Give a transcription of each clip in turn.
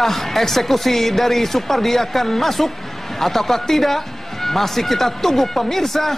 Apakah eksekusi dari Supardi akan masuk ataukah tidak? Masih kita tunggu pemirsa.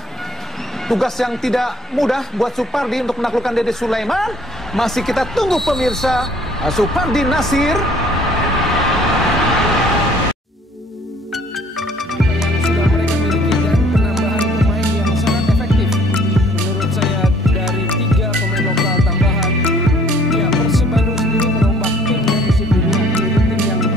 Tugas yang tidak mudah buat Supardi untuk menaklukkan Dede Sulaiman. Masih kita tunggu pemirsa. Supardi Nasir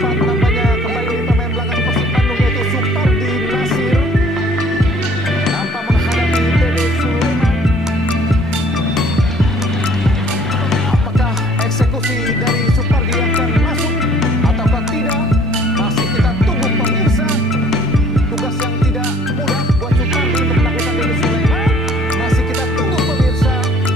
Bye.